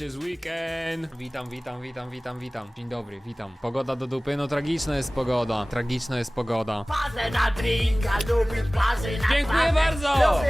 Jest weekend. Witam, witam, witam, witam, witam. Dzień dobry, witam. Pogoda do dupy? No tragiczna jest pogoda. Tragiczna jest pogoda. Fazę na drinka, lubi pazy na Dziękuję bardzo!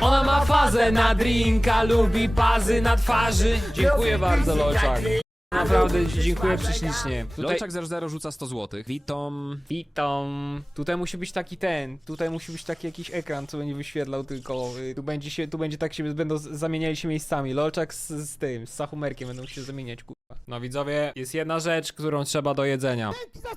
Ona ma fazę na drinka, lubi pazy na twarzy. Dziękuję bardzo, Loczak. Naprawdę dziękuję prześlicznie. Tutaj... Lolczak 00 rzuca 100 zł. Witam, witam. Tutaj musi być taki ten, tutaj musi być taki jakiś ekran, co będzie wyświetlał tylko. y, Tu będzie się, tu będzie tak się, będą z- zamieniali się miejscami. Lolczak z, z tym, z Sachumerkiem będą się zamieniać, kurwa. No widzowie, jest jedna rzecz, którą trzeba do jedzenia. Ha,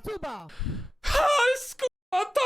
kurwa, tak!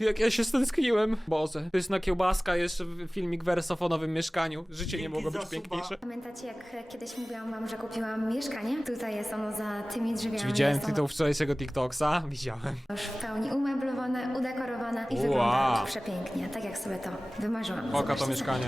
Jak ja się stęskniłem. Boże, pyszna kiełbaska, jeszcze filmik wersof o nowym mieszkaniu. Życie nie mogło być piękniejsze. Pamiętacie, jak kiedyś mówiłam wam, że kupiłam mieszkanie? Tutaj jest ono za tymi drzwiami. Czy widziałem jest ono tytuł wczorajszego TikToksa? Widziałem. już w pełni umeblowane, udekorowane i Wow. wygląda przepięknie, tak jak sobie to wymarzyłam. Oka to Zobaczcie sami. mieszkanie.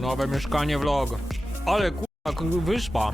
Nowe mieszkanie vlog. Ale kurwa, wyspa.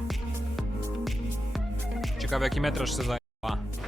Ciekawe jaki metraż się zajęła.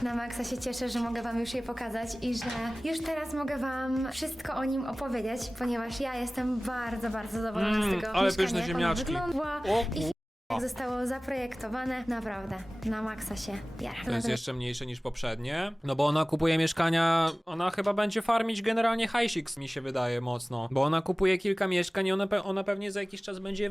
Na maksa się cieszę, że mogę wam już je pokazać i że już teraz mogę wam wszystko o nim opowiedzieć, ponieważ ja jestem bardzo, bardzo zadowolona Mm, z tego ale mieszkania, pyszne jak ono ziemniaczki. wygląda O i jak zostało zaprojektowane. Naprawdę, na maksa się jara. To jest jeszcze mniejsze niż poprzednie. No bo ona kupuje mieszkania, ona chyba będzie farmić generalnie hajsik, mi się wydaje mocno. Bo ona kupuje kilka mieszkań i ona, pe- ona pewnie za jakiś czas będzie je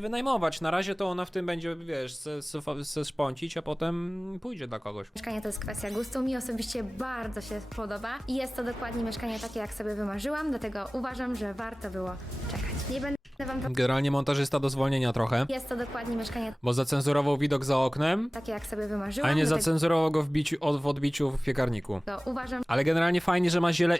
wynajmować. Na razie to ona w tym będzie, wiesz, se, se, se szpącić, a potem pójdzie dla kogoś. Mieszkanie to jest kwestia gustu. Mi osobiście bardzo się podoba i jest to dokładnie mieszkanie takie, jak sobie wymarzyłam, dlatego uważam, że warto było czekać. Nie będę wam Generalnie montażysta do zwolnienia trochę. Jest to dokładnie mieszkanie Bo zacenzurował widok za oknem, takie, jak sobie wymarzyłam. a nie dlatego zacenzurował go w, biciu, od, w odbiciu w piekarniku. uważam, Ale generalnie fajnie, że ma ziele,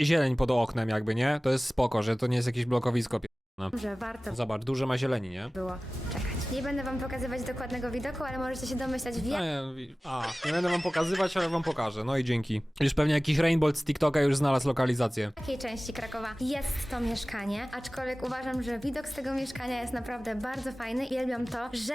zieleń pod oknem jakby, nie? To jest spoko, że to nie jest jakieś blokowisko. pie- że warto Zobacz, duże ma zieleni, nie? było czekać. Nie będę wam pokazywać dokładnego widoku, ale możecie się domyślać, w A, ja- a, nie będę wam pokazywać, ale wam pokażę. No i dzięki. Już pewnie jakiś Rainbow z TikToka już znalazł lokalizację. jakiej części Krakowa jest to mieszkanie, aczkolwiek uważam, że widok z tego mieszkania jest naprawdę bardzo fajny i uwielbiam to, że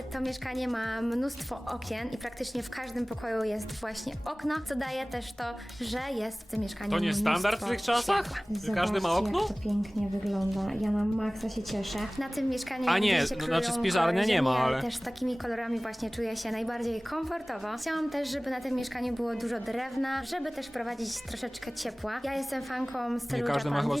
to mieszkanie ma mnóstwo okien i praktycznie w każdym pokoju jest właśnie okno, co daje też to, że jest w tym mieszkaniu To nie mnóstwo standard w tych czasach? światła. Każdy ma Zobaczcie, okno? Jak to pięknie wygląda. Ja na maksa się cieszę. Na tym mieszkaniu A nie, jak to królują znaczy spiżarnia kolory nie ma, ale- też z takimi kolorami właśnie czuję się najbardziej komfortowo. Chciałam też, żeby na tym mieszkaniu było dużo drewna, żeby też wprowadzić troszeczkę ciepła. Ja jestem fanką stylu Nie każdy ma chyba co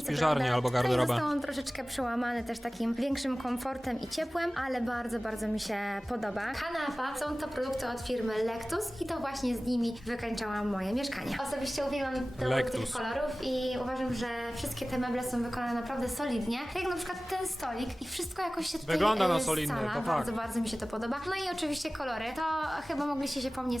spiżarnię prawda albo tutaj garderobę. został on troszeczkę przełamany też takim większym komfortem i ciepłem, ale bardzo, bardzo mi się podoba. Kanapa są to produkty od firmy Lectus i to właśnie z nimi wykańczałam moje mieszkanie. Osobiście uwielbiam do Lectus. tych kolorów i uważam, że wszystkie te meble są wykonane naprawdę solidnie. Tak jak na przykład ten stolik i wszystko jakoś się tutaj Wygląda na e, solidny, scala. To Bardzo, fakt. bardzo mi się to podoba. No i oczywiście kolory. To chyba mogliście się po mnie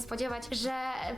spodziewać, że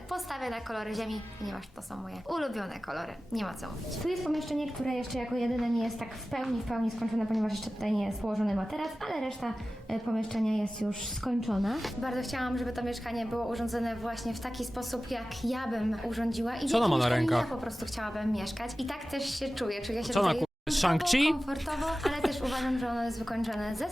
postawię na kolory ziemi, ponieważ to są moje ulubione kolory. Nie ma co mówić. Tu jest pomieszczenie, które jeszcze jako jedyne nie jest tak w pełni, w pełni skończone, ponieważ jeszcze tutaj nie jest położony materac, ale reszta e, pomieszczenia jest już skończona. Bardzo chciałam, żeby to mieszkanie było urządzone właśnie w taki sposób, jak ja bym urządziła i w Co ona jakim ma na mieszkaniu rękach? ja po prostu chciałabym mieszkać. I tak też się czuję. Czuję się Co ona, tutaj Shang-Chi? komfortowo, ale też uważam, że ono jest wykończone ze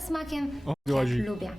smakiem, O, jak lubię.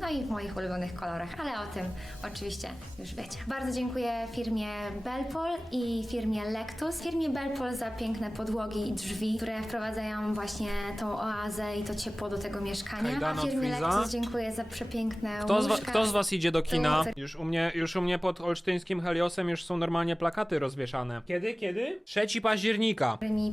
No i w moich ulubionych kolorach, ale o tym oczywiście już wiecie. Bardzo dziękuję firmie Belpol i firmie Lectus. Firmie Belpol za piękne podłogi i drzwi, które wprowadzają właśnie tą oazę i to ciepło do tego mieszkania. Kajdan A firmie Friza. Lectus dziękuję za przepiękne Kto z, wa- łóżka. kto z was idzie do kina? Już u, mnie, już u mnie pod olsztyńskim Heliosem już są normalnie plakaty rozwieszane. Kiedy, kiedy? 3 października. którymi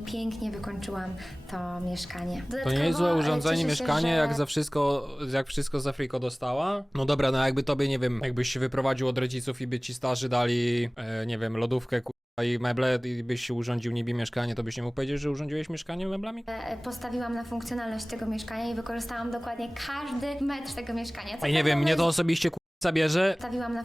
pięknie wykończyłam to mieszkanie. To Dodatkowo, nie jest złe e, urządzenie, cieszę się, mieszkanie, że- jak za wszystko, jak wszystko za friko dostała. No dobra, no jakby tobie, nie wiem, jakbyś się wyprowadził od rodziców i by ci starzy dali, e, nie wiem, lodówkę, kurwa, i meble i byś się urządził niby mieszkanie, to byś nie mógł powiedzieć, że urządziłeś mieszkanie meblami? E, postawiłam na funkcjonalność tego mieszkania i wykorzystałam dokładnie każdy metr tego mieszkania. Co I nie prawda wiem, mnie to osobiście kurwa bierze, Postawiłam na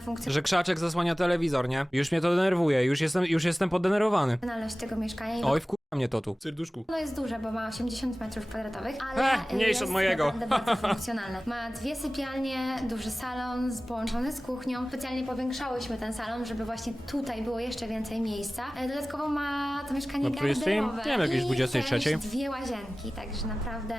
funkcjonalność że krzaczek zasłania telewizor, nie? Już mnie to denerwuje, już jestem, już jestem podenerwowany. tego mieszkania i Oj, wkurwa mnie to tu. Serduszku. ono jest duże, bo ma 80 metrów kwadratowych, ale Eh, mniejsze jest od mojego. naprawdę bardzo funkcjonalne. Ma dwie sypialnie, duży salon z- połączony z kuchnią. Specjalnie powiększałyśmy ten salon, żeby właśnie tutaj było jeszcze więcej miejsca. E, Dodatkowo ma to mieszkanie No, 20? garderowe Nie wiem, jakieś i 23. też dwie łazienki, także naprawdę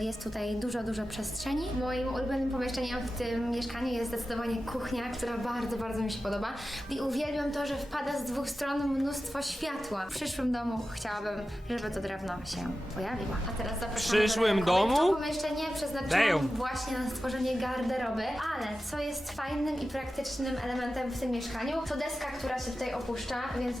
jest tutaj dużo, dużo przestrzeni. Moim ulubionym pomieszczeniem w tym mieszkaniu jest zdecydowanie kuchnia, która bardzo, bardzo mi się podoba. I uwielbiam to, że wpada z dwóch stron mnóstwo światła. W przyszłym domu chciałabym żeby to drewno się pojawiło. A teraz zapraszam W przyszłym do domu? To pomieszczenie przeznaczyłam Damn. właśnie na stworzenie garderoby, ale co jest fajnym i praktycznym elementem w tym mieszkaniu, to deska, która się tutaj opuszcza, więc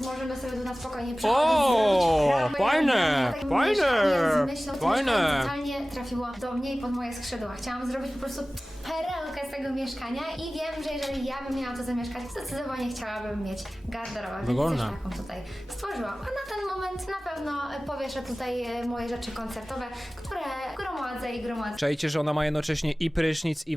możemy sobie tu na spokojnie przechodzić, zrobić fajne, takie fajne, mieszkanie z myślą, to fajne. mieszkanie totalnie trafiło do mnie i pod moje skrzydła. Chciałam zrobić po prostu perełkę z tego mieszkania i wiem, że jeżeli ja bym miała to zamieszkać, zdecydowanie chciałabym mieć garderobę, więc Wygodne. też taką tutaj stworzyłam. A na ten moment na pewno powieszę tutaj e, moje rzeczy koncertowe, które gromadzę i gromadzę. Czajcie, że ona ma jednocześnie i prysznic, i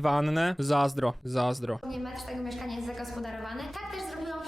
wannę? Zazdro, zazdro. Nie metr tego mieszkania jest zagospodarowany. Tak też zrobiłam.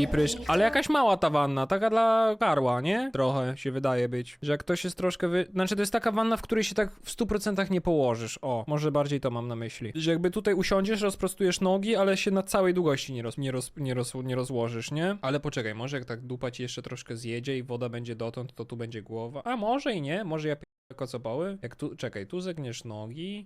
I prysz... Ale jakaś mała ta wanna, taka dla karła, nie? Trochę się wydaje być. Że jak ktoś jest troszkę wy... Znaczy to jest taka wanna, w której się tak w 100% nie położysz. O, może bardziej to mam na myśli. Że jakby tutaj usiądziesz, rozprostujesz nogi, ale się na całej długości nie, roz... nie, roz... nie, roz... nie rozłożysz, nie? Ale poczekaj, może jak tak dupa ci jeszcze troszkę zjedzie i woda będzie dotąd, to tu będzie głowa. A może i nie, może ja kocopoły? Jak tu... Czekaj, tu zegniesz nogi,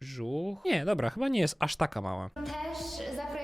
brzuch... Nie, dobra, chyba nie jest aż taka mała. Też zaprojektowałam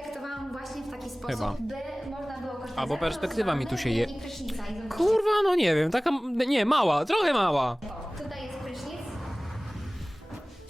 właśnie w taki sposób, Chyba. by można było korzystać A, bo zarówno perspektywa mi tu się je- i prysznica. I zobaczcie, Kurwa, no nie wiem, taka... Nie, mała, trochę mała. o, Tutaj jest prysznic,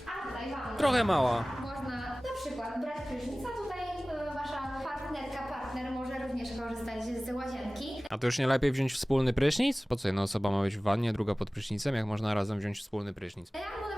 a tutaj wanna. Trochę mała. Można na przykład brać prysznic, a tutaj e, wasza partnerka, partner może również korzystać z łazienki. A to już nie lepiej wziąć wspólny prysznic? Po co jedna osoba ma być w wannie, druga pod prysznicem, jak można razem wziąć wspólny prysznic? Albo na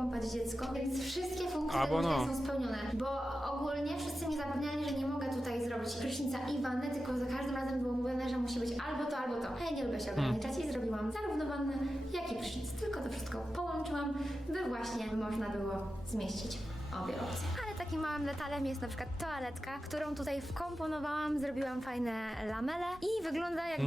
przykład możecie tutaj kąpać dziecko, więc wszystkie funkcje no. są spełnione. Bo ogólnie wszyscy mi zapewniali, że nie mogę tutaj zrobić prysznica i wanny, tylko za każdym razem było mówione, że musi być albo to, albo to. A ja nie lubię się ograniczać i zrobiłam zarówno wannę, jak i prysznic. Tylko to wszystko połączyłam, by właśnie można było zmieścić obie opcje. Ale takim małym detalem jest na przykład toaletka, którą tutaj wkomponowałam, zrobiłam fajne lamele i wygląda jakby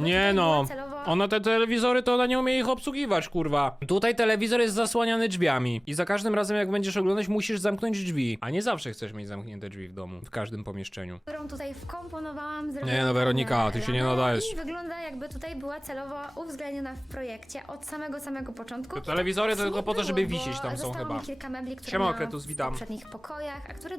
Nie tutaj no, była celowo ona te telewizory to ona nie umie ich obsługiwać, kurwa. Tutaj telewizor jest zasłaniany drzwiami i za każdym razem jak będziesz oglądać musisz zamknąć drzwi. A nie zawsze chcesz mieć zamknięte drzwi w domu, w każdym pomieszczeniu. którą tutaj wkomponowałam. zrobiłam Nie no, Weronika, ty się nie lamele nadajesz. I wygląda jakby tutaj była celowo uwzględniona w projekcie od samego samego początku. Te telewizory to Tak tylko po to, żeby było, wisieć tam są chyba. Mi kilka mebli, które Siema, w witam. Poprzednich pokojach, a które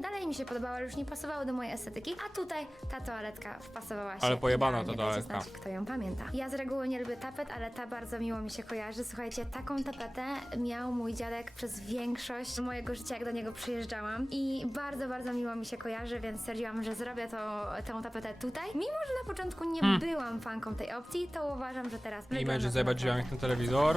dalej mi się podobały, ale już nie pasowały do mojej estetyki. A tutaj ta toaletka wpasowała się. Ale pojebana ta toaletka. Znać, kto ją pamięta. Ja z reguły nie lubię tapet, ale ta bardzo miło mi się kojarzy. Słuchajcie, taką tapetę miał mój dziadek przez większość mojego życia, jak do niego przyjeżdżałam. I bardzo, bardzo miło mi się kojarzy, więc stwierdziłam, że zrobię to, tę tapetę tutaj. Mimo, że na początku nie byłam fanką tej opcji, to uważam, że teraz Hmm. I będzie naprawdę. drzwiami ten telewizor.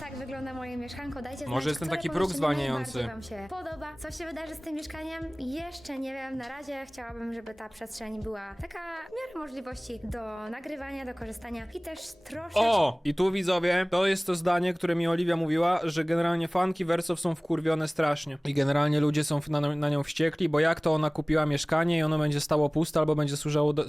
Tak wygląda moje mieszkanko. Dajcie Może jest ten taki próg zwalniający. Wam się podoba. Co się wydarzy z tym mieszkaniem? Jeszcze nie wiem. Na razie chciałabym, żeby ta przestrzeń była taka w miarę możliwości do nagrywania, do korzystania i też troszeczkę O! I tu widzowie, to jest to zdanie, które mi Oliwia mówiła, że generalnie fanki Wersow są wkurwione strasznie. I generalnie ludzie są na, na nią wściekli, bo jak to ona kupiła mieszkanie i ono będzie stało puste, albo będzie służyło do,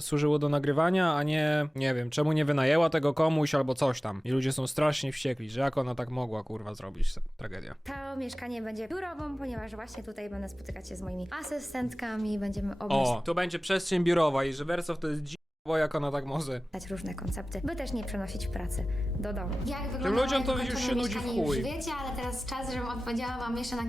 służyło do nagrywania, a nie, nie wiem, czemu nie wynajęła tego komuś, albo coś tam. I ludzie są strasznie wściekli, że jak ona tak mogła, kurwa, zrobić. Tragedia. to mieszkanie będzie biurową, ponieważ właśnie tutaj będę spotykać się z moimi asystentkami, będziemy O, obmyślać to będzie przestrzeń biurowa i że Wersow to jest bo jak ona tak może. różne koncepty, by też nie przenosić pracy do domu. Jak Tym ludziom to już się nudzi w chuj. Już wiecie, ale teraz czas, żebym odpowiedziała Wam jeszcze na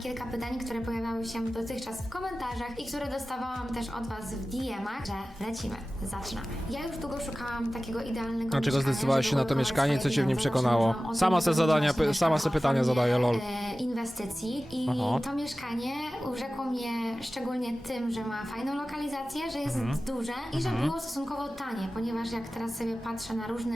kilka pytań, które pojawiały się dotychczas w komentarzach i które dostawałam też od Was w DM-ach, że lecimy, zaczynamy. Ja już długo szukałam takiego idealnego Dlaczego mieszkania, zdecydowałaś żeby się na to ulokować mieszkanie? swoje Co cię w nim pieniądze, przekonało? od Sama tego, se zadania, właśnie sama se pytania formie, zadaje, lol. e, inwestycji i Aha. to mieszkanie urzekło mnie szczególnie tym, że ma fajną lokalizację, że jest Mhm. duże i że było stosunkowo ponieważ jak teraz sobie patrzę na różne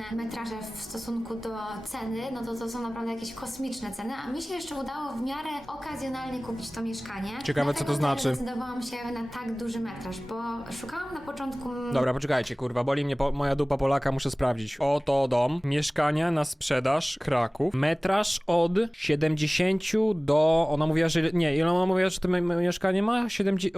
metraże w stosunku do ceny, no to to są naprawdę jakieś kosmiczne ceny, a mi się jeszcze udało w miarę okazjonalnie kupić to mieszkanie. Ciekawe, co to znaczy. zdecydowałam się na tak duży metraż, bo szukałam na początku Dobra, poczekajcie, kurwa, boli mnie po, moja dupa Polaka, muszę sprawdzić. Oto dom, mieszkania na sprzedaż, Kraków. Metraż od 70 do... Ona mówiła, że... Nie, ile ona mówiła, że to mi- mieszkanie ma? 70,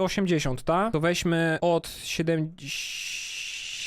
80, tak? To weźmy od 70...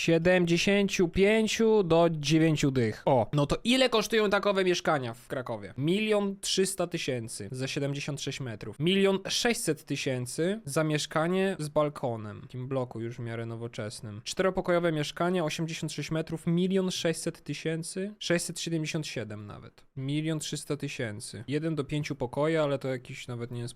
75 do 9 dych. O, no to ile kosztują takowe mieszkania w Krakowie? Milion 300 tysięcy za 76 metrów. Milion 600 tysięcy za mieszkanie z balkonem. W takim bloku już w miarę nowoczesnym. Czteropokojowe mieszkanie, 86 metrów, milion 600 tysięcy. 677 nawet. Milion 300 tysięcy. Jeden do pięciu pokoje, ale to jakiś nawet nie jest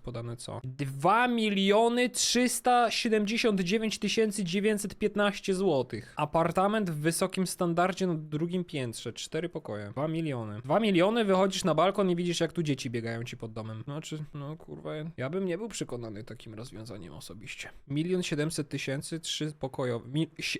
podane co. 2 miliony 379 tysięcy 915 złotych. Apartament w wysokim standardzie na drugim piętrze, cztery pokoje, 2 miliony. 2 miliony, wychodzisz na balkon i widzisz jak tu dzieci biegają ci pod domem. Znaczy, no kurwa, ja bym nie był przekonany takim rozwiązaniem osobiście. Milion siedemset tysięcy, trzy pokojowe,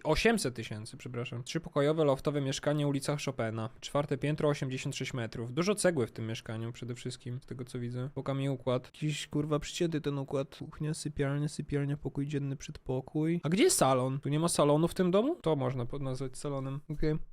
800 tysięcy, przepraszam. Trzy pokojowe loftowe mieszkanie ulica Chopina. Czwarte piętro, 86 metrów. Dużo cegły w tym mieszkaniu przede wszystkim, z tego co widzę. Poka mi układ. Jakiś kurwa przycięty ten układ. Kuchnia, sypialnia, sypialnia, pokój dzienny, przedpokój. A gdzie jest salon? Tu nie ma salonu w tym domu? To można nazwać salonem. Okej.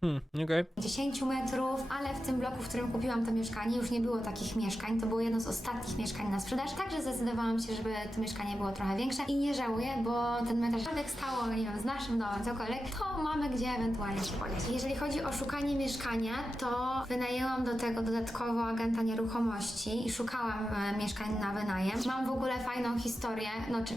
Hmm, okej. 10 metrów, ale w tym bloku, w którym kupiłam to mieszkanie, już nie było takich mieszkań. To było jedno z ostatnich mieszkań na sprzedaż, także zdecydowałam się, żeby to mieszkanie było trochę większe i nie żałuję, bo ten metraż jak stało, nie wiem, z naszym domem, cokolwiek, to mamy gdzie ewentualnie się podziać. Jeżeli chodzi o szukanie mieszkania, to wynajęłam do tego dodatkowo agenta nieruchomości i szukałam e, mieszkań na wynajem. Mam w ogóle fajną historię, no czy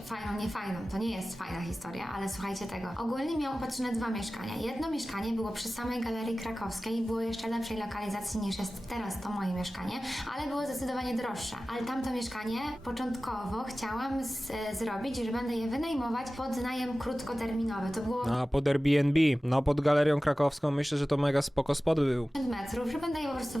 fajną, nie fajną, to nie jest fajna historia, ale słuchajcie tego. Ogólnie miałam opatrzone dwa mieszkania. Jedno mieszkanie było przy samej Galerii Krakowskiej było jeszcze lepszej lokalizacji niż jest teraz to moje mieszkanie, ale było zdecydowanie droższe. Ale tamto mieszkanie początkowo chciałam z, e, zrobić, że będę je wynajmować pod najem krótkoterminowy. To było A pod Airbnb, no pod Galerią Krakowską myślę, że to mega spoko spot był. 50 metrów, że będę je po prostu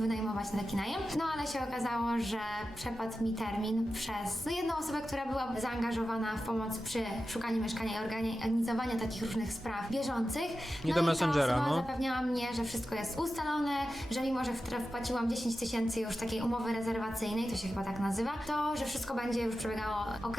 wynajmować na taki najem. No ale się okazało, że przepadł mi termin przez no, jedną osobę, która była zaangażowana w pomoc przy szukaniu mieszkania i organizowaniu takich różnych spraw bieżących. Nie no do i ta Messengera, osoba no. zapewniała mnie, że wszystko jest ustalone, że mimo, że wpłaciłam 10 tysięcy już takiej umowy rezerwacyjnej, to się chyba tak nazywa, to że wszystko będzie już przebiegało ok.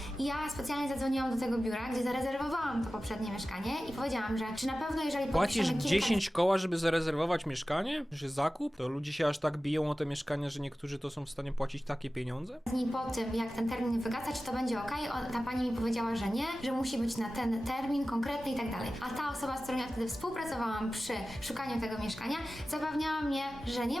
I ja specjalnie zadzwoniłam do tego biura, gdzie zarezerwowałam to poprzednie mieszkanie i powiedziałam, że czy na pewno jeżeli Płacisz podpiszemy kilka 10 koła, żeby zarezerwować mieszkanie? Że zakup? To ludzie się aż tak biją o te mieszkania, że niektórzy to są w stanie płacić takie pieniądze? dni po tym, jak ten termin wygasa, czy to będzie ok. O, ta pani mi powiedziała, że nie, że musi być na ten termin konkretny i tak dalej. A ta osoba, z którą ja wtedy współpracowałam przy szukaniu tego mieszkania, zapewniała mnie, że nie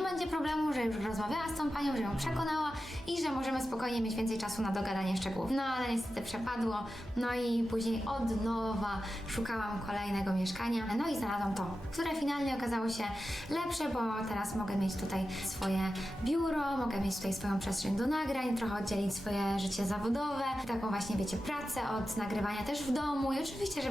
będzie problemu, że już rozmawiała z tą panią, że ją przekonała i że możemy spokojnie mieć więcej czasu na dogadanie szczegółów. No ale niestety przepadło. No i później od nowa szukałam kolejnego mieszkania. No i znalazłam to, które finalnie okazało się lepsze, bo teraz mogę mieć tutaj swoje biuro, mogę mieć tutaj swoją przestrzeń do nagrań, trochę oddzielić swoje życie zawodowe, taką właśnie, wiecie, pracę od nagrywania też w domu i oczywiście, że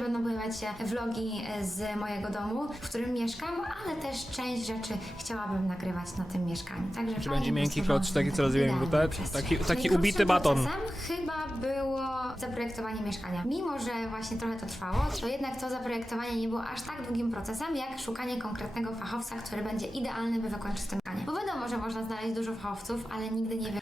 będą pojawiać się vlogi z mojego domu, w którym mieszkam, ale też część rzeczy chciałabym nagrywać na tym mieszkaniu. Także Czy będzie miękki czy taki co rozwijamy przestrzeń. Taki, taki ubity baton. chyba było zaprojektowanie mieszkania. Mimo, że właśnie trochę to trwało, to jednak to zaprojektowanie nie było aż tak długim procesem, jak szukanie konkretnego fachowca, który będzie idealny, by wykończyć to mieszkanie. Bo wiadomo, że można znaleźć dużo fachowców, ale nigdy nie wiem,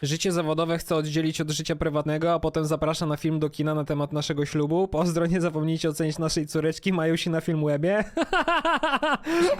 Życie zawodowe chcę oddzielić od życia prywatnego, a potem zapraszam na film do kina na temat naszego ślubu. Pozdro, nie zapomnijcie ocenić naszej córeczki, mają się na film webie.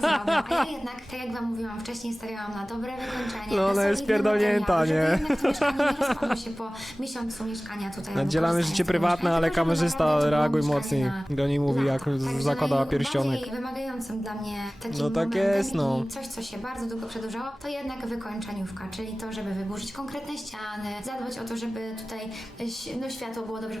zrobię. A ja jednak, tak jak wam mówiłam wcześniej, stawiałam na dobre wykończenie. No, na ona jest solidne pierdolnięta, materiały, nie? Żeby jednak to mieszkanie nie rozpadło się po miesiącu mieszkania tutaj. Nadzielamy korzystania życie tego prywatne, mieszkania, ale tylko żeby kamerzysta naprawdę to było reaguj mieszkanie mocniej. na Goni mówi, jak lata. Także zakładała pierścionek. najbardziej wymagającym dla mnie takim No tak momentem jest, no. i coś, co się bardzo długo przedłużało, to jednak wykończeniówka, czyli to, żeby wyburzyć konkretne ściany, zadbać o to, żeby tutaj ś- no, światło było dobrze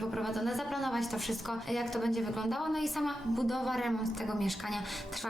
poprowadzone, zaplanować to wszystko, jak to będzie wyglądało, no i sama budowa, remont tego mieszkania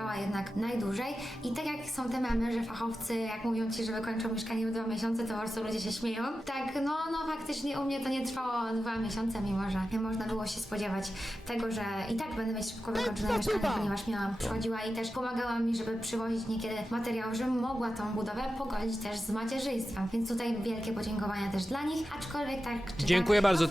trwała jednak najdłużej i tak jak są te memy, że fachowcy, jak mówią Ci, że wykończą mieszkanie w dwa miesiące, to po prostu ludzie się śmieją. Tak, no, no faktycznie u mnie to nie trwało dwa miesiące, mimo że można było się spodziewać tego, że i tak będę mieć szybko wykończone mieszkanie, ponieważ miałam, przychodziła i też pomagała mi, żeby przywozić niekiedy materiał, żebym mogła tą budowę pogodzić też z macierzyństwem. Więc tutaj wielkie podziękowania też dla nich, aczkolwiek tak czy Dziękuję tak, bardzo, no,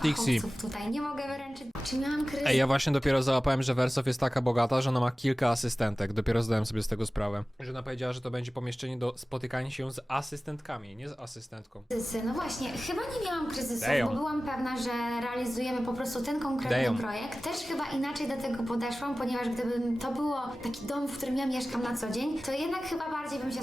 Tixi. fachowców tutaj nie mogę wyręczyć. Czy miałam kryzys? Ej, ja właśnie dopiero załapałem, że Wersow jest taka bogata, że ona ma kilka asystentek. Dopiero zdałem sobie z tego sprawę. Że ona powiedziała, że to będzie pomieszczenie do spotykania się z asystentkami, nie z asystentką. kryzysy. No właśnie, chyba nie miałam kryzysu, Damn. bo byłam pewna, że realizujemy po prostu ten konkretny Damn. projekt. Też chyba inaczej do tego podeszłam, ponieważ gdybym to było taki dom, w którym ja mieszkam na co dzień, to jednak chyba bardziej bym się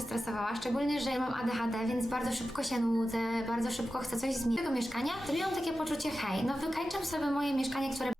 stresowała, szczególnie, że ja mam ADHD, więc bardzo szybko się nudzę, bardzo szybko chcę coś zmienić. Tego mieszkania, to miałam takie poczucie, hej, no wykańczam sobie moje mieszkanie, które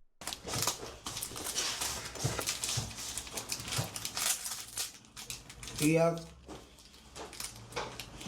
Jak?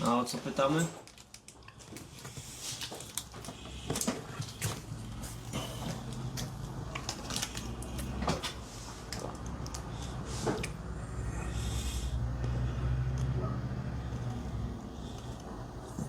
A o co pytamy?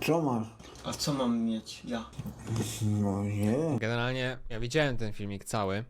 Co masz? A co mam mieć ja? No nie. Generalnie ja widziałem ten filmik cały eee,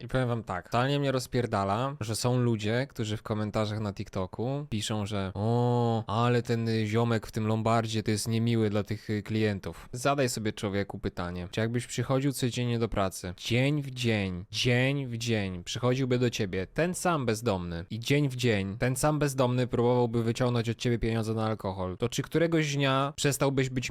i powiem wam tak, totalnie mnie rozpierdala, że są ludzie, którzy w komentarzach na TikToku piszą, że o, ale ten ziomek w tym Lombardzie to jest niemiły dla tych y, klientów. Zadaj sobie człowieku pytanie, czy jakbyś przychodził codziennie do pracy, dzień w dzień, dzień w dzień, przychodziłby do ciebie ten sam bezdomny i dzień w dzień ten sam bezdomny próbowałby wyciągnąć od ciebie pieniądze na alkohol, to czy któregoś dnia przestałbyś być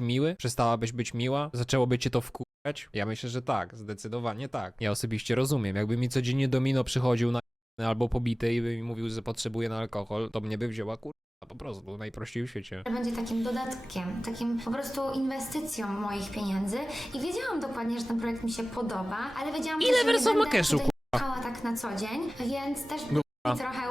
miły? Przestałabyś być miła? Zaczęłoby cię to wkurwać? Ja myślę, że tak, zdecydowanie tak. Ja osobiście rozumiem, jakby mi codziennie domino przychodził na albo pobity i by mi mówił, że potrzebuje na alkohol, to mnie by wzięła kurwa po prostu, najprościej w świecie. będzie takim dodatkiem, takim po prostu inwestycją moich pieniędzy i wiedziałam dokładnie, że ten projekt mi się podoba, ale wiedziałam Ile też, że nie wersów będę ma cashu, tutaj tak na co dzień, więc też było mi trochę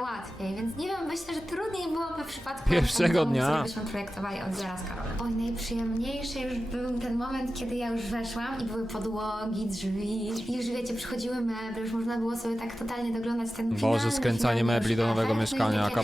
łatwiej, więc nie wiem, myślę, że trudniej byłoby w przypadku Pierwszego dnia. który byśmy projektowali od zera z Karolem. Oj, najprzyjemniejszy już był ten moment, kiedy ja już weszłam i były podłogi, drzwi, i już wiecie, przychodziły meble, już można było sobie tak totalnie doglądać ten Boże, finalny, skręcanie finalny mebli już do nowego efekt, no i mieszkania, takie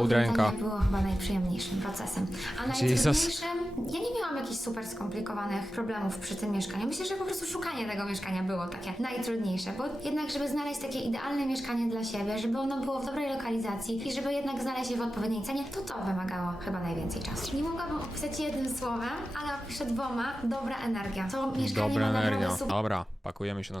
udręka. urządzenie było chyba najprzyjemniejszym procesem. A Jesus. najtrudniejszym, ja nie miałam jakichś super skomplikowanych problemów przy tym mieszkaniu. Myślę, że po prostu szukanie tego mieszkania było takie najtrudniejsze, bo jednak, żeby znaleźć takie idealne mieszkanie dla siebie, żeby ono było w dobrej lokalizacji i żeby jednak znaleźć je w odpowiedniej cenie, to to wymagało chyba najwięcej czasu. Nie mogłabym opisać jednym słowem, ale opiszę dwoma. Dobra energia. To mieszkanie Dobra ma naprawdę energia. super Dobra, pakujemy się na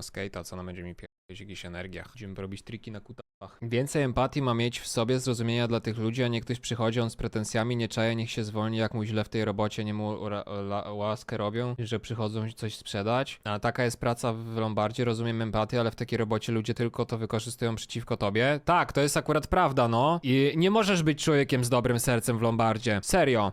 skate'a, co nam będzie mi pierdolić w jakichś energiach. Będziemy robić triki na kutach. Więcej empatii ma mieć w sobie, zrozumienia dla tych ludzi, a nie ktoś przychodzi on z pretensjami, nie czaje, niech się zwolni, jak mu źle w tej robocie, nie mu ra- la- łaskę robią, że przychodzą coś sprzedać. A taka jest praca w Lombardzie, rozumiem empatię, ale w takiej robocie ludzie tylko to wykorzystują przeciwko tobie. Tak, to jest akurat prawda, no. I nie możesz być człowiekiem z dobrym sercem w Lombardzie. Serio,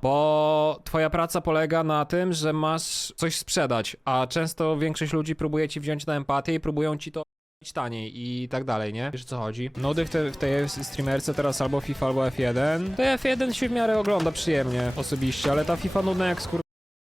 bo twoja praca polega na tym, że masz coś sprzedać, a często większość ludzi próbuje ci wziąć na empatię i próbują ci to taniej i tak dalej, nie? Wiesz o co chodzi? Nody w, te, w tej streamerce teraz albo FIFA, albo F1. To F1 się w miarę ogląda przyjemnie osobiście, ale ta FIFA nudna jak skur...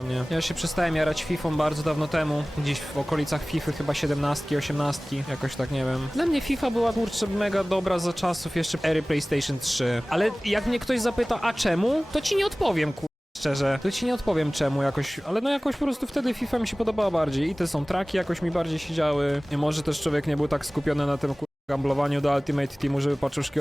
Nie. Ja się przestałem jarać FIFA bardzo dawno temu, gdzieś w okolicach FIFA chyba 17, 18, jakoś tak nie wiem. Dla mnie FIFA była kurczę mega dobra za czasów jeszcze ery PlayStation 3, ale jak mnie ktoś zapyta, a czemu, to ci nie odpowiem, kur... Szczerze, to ci nie odpowiem czemu jakoś, ale no jakoś po prostu wtedy FIFA mi się podobała bardziej i te są traki jakoś mi bardziej siedziały. I może też człowiek nie był tak skupiony na tym kur... gamblowaniu do Ultimate Teamu, żeby paczuszki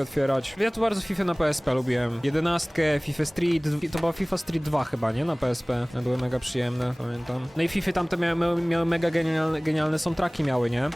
otwierać. Ja tu bardzo FIFA na PSP lubiłem. 11, FIFA Street, to była FIFA Street 2 chyba, nie? Na PSP. Były mega przyjemne, pamiętam. No i FIFA tamte miały, miały, mega genialne, genialne soundtracki miały, nie?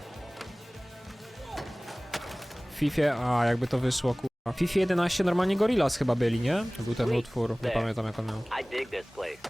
FIFA, a jakby to wyszło, kurwa. W FIFA 11 normalnie Gorillaz chyba byli, nie? Był ten utwór, nie pamiętam jak on miał.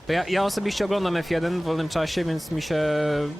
To ja, ja osobiście oglądam F1 w wolnym czasie, więc mi się,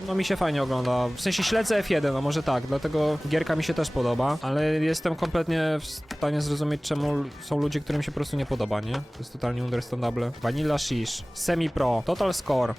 no mi się fajnie ogląda. W sensie śledzę F1, a może tak, dlatego gierka mi się też podoba, ale jestem kompletnie w stanie zrozumieć, czemu są ludzie, którym się po prostu nie podoba, nie? To jest totalnie understandable. Vanilla Shish, Semi Pro, Total Score.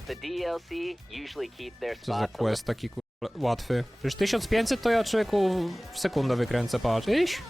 Co za a quest taki kur... łatwy. Przecież 1500 to ja człowieku w sekundę wykręcę, patrz. Iś?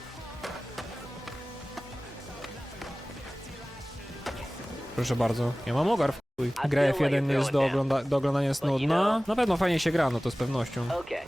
Proszę bardzo. Ja mam ogar w chuj. Gra F1 nie jest do, ogląda do oglądania jest nudna. Na pewno fajnie się gra, no to z pewnością.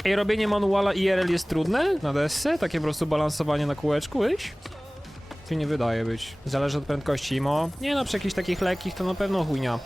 Ej, robienie manuala IRL jest trudne na desce? Takie po prostu balansowanie na kółeczku, iś? Czy nie wydaje być. Zależy od prędkości IMO. Nie no, przy jakichś takich lekkich to na pewno chujnia.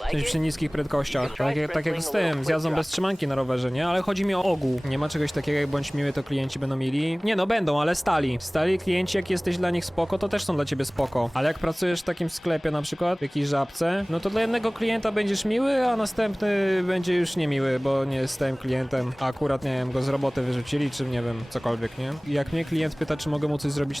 It? przy niskich prędkościach. Tak, jak- tak jak z tym, zjazdą bez trzymanki na rowerze, nie? Ale chodzi mi o ogół. Nie ma czegoś takiego jak bądź miły, to klienci będą mieli. Nie no, będą, ale stali. Stali klienci, jak jesteś dla nich spoko, to też są dla ciebie spoko. Ale jak pracujesz w takim sklepie na przykład, w jakiejś żabce, no to dla jednego klienta będziesz miły, a następny będzie już niemiły, bo nie jest stałym klientem. A akurat, nie wiem, go z roboty wyrzucili, czy nie wiem, cokolwiek, nie? Jak mnie klient pyta, czy mogę mu coś zrobić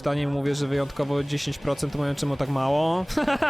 taniej, mówię, że wyjątkowo 10%, to mówię, czemu tak mało?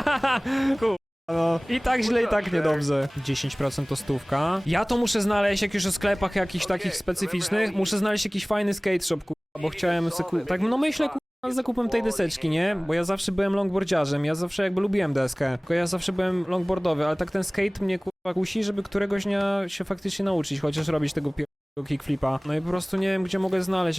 Ku- no, i tak źle, i tak niedobrze. 10% to stówka. Ja to muszę znaleźć, jak już o sklepach jakichś takich specyficznych, muszę znaleźć jakiś fajny skate shop, bo chciałem sobie, ku- tak no myślę, kurwa, z zakupem tej deseczki, nie? Bo ja zawsze byłem longboardziarzem, ja zawsze jakby lubiłem deskę, tylko ja zawsze byłem longboardowy, ale tak ten skate mnie, kurwa, kusi, żeby któregoś dnia się faktycznie nauczyć, chociaż robić tego pier- kickflipa. No i po prostu nie wiem, gdzie mogę znaleźć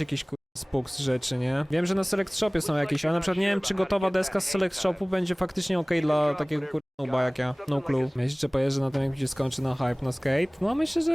jakieś, kurwa, spooks rzeczy, nie? Wiem, że na Select Shopie są jakieś, ale na przykład nie wiem, czy gotowa deska z Select Shopu będzie faktycznie okej dla takiego kurwa nuba jak ja. No clue. Myślisz, że pojeżdżę na tym, jak się skończy na hype na skate? No myślę, że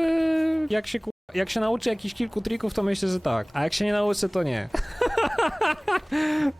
jak się ku- jak się nauczy jakichś kilku trików, to myślę, że tak. A jak się nie nauczy, to nie.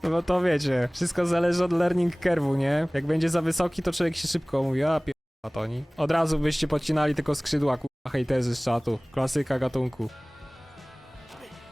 No to wiecie, wszystko zależy od learning curve'u, nie? Jak będzie za wysoki, to człowiek się szybko mówi, a pie... A to oni? Od razu byście podcinali tylko skrzydła, kurwa, hejtezy z czatu. Klasyka gatunku.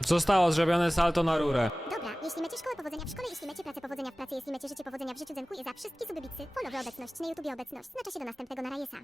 Zostało zrobione salto na rurę. Dobra, jeśli macie szkołę powodzenia w szkole, jeśli macie pracę powodzenia w pracy, jeśli macie życie powodzenia w życiu, dziękuję za wszystkie suby bitcy, followy obecność, na YouTubie obecność, znaczy się do następnego na Rajesa.